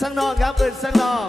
สังนอกครับเอินสังนอก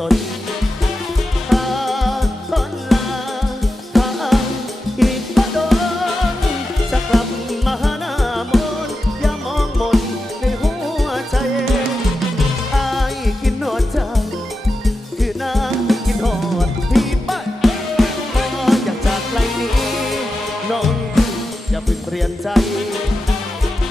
สั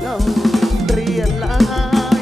เงาเรียนหลาย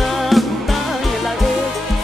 น้ำตาไหล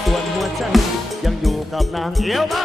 ส่วนหัวใจยังอยู่กับนางเอวมา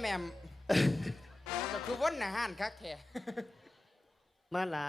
แหม่มก็คือวนอาหารคักแท้มาละ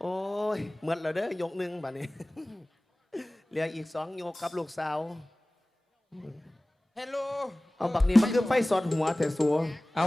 โอ้ยเหมือนเราเด้อยกหนึ่งบัดนี้ เหลืออีกสองโยกกับลูกสาว เฮลโลเอาบักนี้มันคือไฟสอดหัวแต่สัวเอา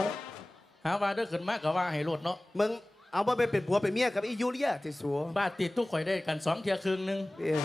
หาว่าเด้อขึ้นมากก็ว่าให้รดเนาะมึงเอาบ่ไปเป็นผัวเป็นเมียกับอียูเลียแต่สัวบ้าติดทุกข่อยได้กันสองเทียครึ่งหนึง เอ้ย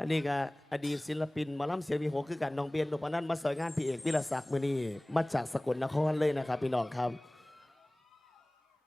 อันนี้ก็อดีตศิลปินหมอลำเสียงวีโหคือกันน้องเบียนนพนันท์มาสอยงานพี่เอกวิรศักดิ์มือนี้มาจากสกลนครเลยนะครับ พี่น้องครับ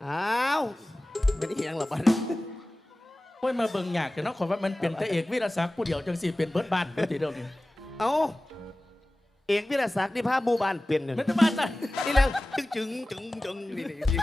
อ้าวเป็นอีหยังเหรอบ้านโอ้ยมาเบิ่งยากแต่เนาะขอยว่ามันเป็นแต่เอกวิรศักดิ์ผู้เดียวจังสิเป็นเบิดบ้านผู้เดียวนี่เอาเอกวิรศักดิ์นี่ภาพหมู่บ้านเป็นเนี่ยมันจะบ้านจ้ะนี่แหล้วจึงจึงจึงจึงนี่นี่